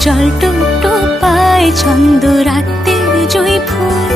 জল টুকটো পায় ছন্দ রাতে জয় ফুল।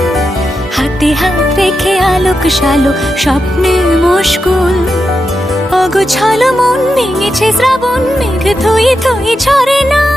হাতে হাত রেখে আলোক শালো স্বপ্নে মুশকুল। অগোছালো মন ভেঙেছে শ্রাবণ মেঘ থই থই ছড়ে না।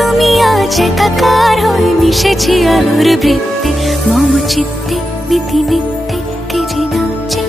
তুমি আজ একাকার হয়ে মিশেছি আলোর বৃত্তে। মম চিত্তে নীতি নিত্যে কে যে নাচে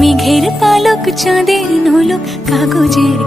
মেঘের পালক, চাঁদের নলক কাগজের